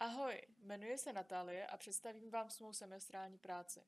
Ahoj, jmenuji se Natálie a představím vám svou semestrální práci.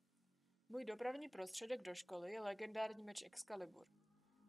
Můj dopravní prostředek do školy je legendární meč Excalibur.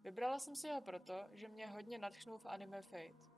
Vybrala jsem si ho proto, že mě hodně nadchnul v anime Fate.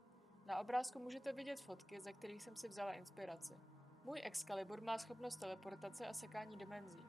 Na obrázku můžete vidět fotky, ze kterých jsem si vzala inspiraci. Můj Excalibur má schopnost teleportace a sekání dimenzí.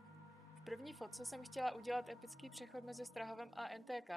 V první fotce jsem chtěla udělat epický přechod mezi Strahovem a NTK,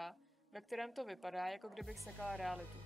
ve kterém to vypadá, jako kdybych sekala realitu.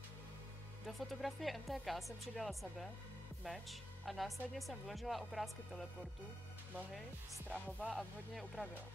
Do fotografie NTK jsem přidala sebe, meč a následně jsem vložila obrázky teleportu, nohy, strahova a vhodně je upravila.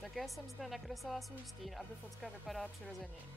Také jsem zde nakreslila svůj stín, aby fotka vypadala přirozeněji.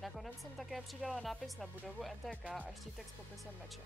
Nakonec jsem také přidala nápis na budovu NTK a štítek s popisem meče.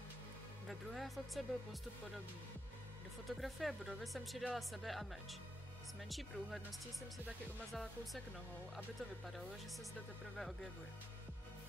Ve druhé fotce byl postup podobný. Do fotografie budovy jsem přidala sebe a meč. S menší průhledností jsem si taky umazala kousek nohou, aby to vypadalo, že se zde teprve objevuje.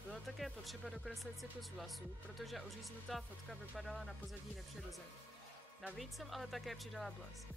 Bylo také potřeba dokreslit si kus vlasů, protože uříznutá fotka vypadala na pozadí nepřirozeně. Navíc jsem ale také přidala blesk.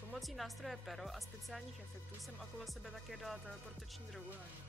Pomocí nástroje pero a speciálních efektů jsem okolo sebe také dala teleportační trojuhelník.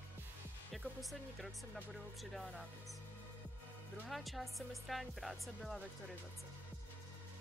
Jako poslední krok jsem na budovu přidala nápis. Druhá část semestrální práce byla vektorizace.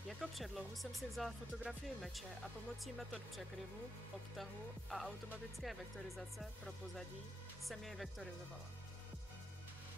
Jako předlohu jsem si vzala fotografii meče a pomocí metod překryvu, obtahu a automatické vektorizace pro pozadí jsem jej vektorizovala.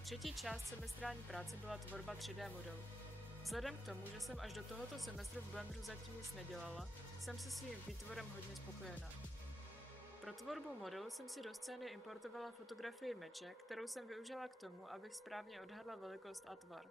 Třetí část semestrální práce byla tvorba 3D modelu. Vzhledem k tomu, že jsem až do tohoto semestru v Blenderu zatím nic nedělala, jsem se svým výtvorem hodně spokojená. Pro tvorbu modelu jsem si do scény importovala fotografii meče, kterou jsem využila k tomu, abych správně odhadla velikost a tvar.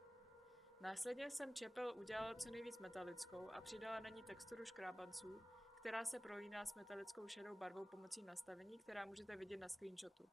Následně jsem čepel udělala co nejvíc metalickou a přidala na ní texturu škrábanců, která se prolíná s metalickou šedou barvou pomocí nastavení, která můžete vidět na screenshotu.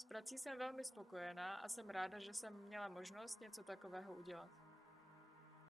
S prací jsem velmi spokojená a jsem ráda, že jsem měla možnost něco takového udělat.